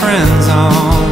friends on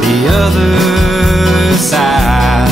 the other side.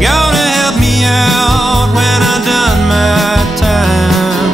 Gonna help me out when I done my time.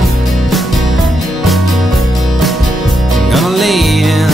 Gonna lay in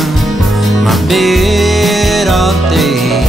my bed all day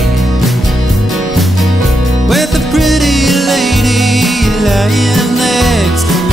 with a pretty lady lying next to me.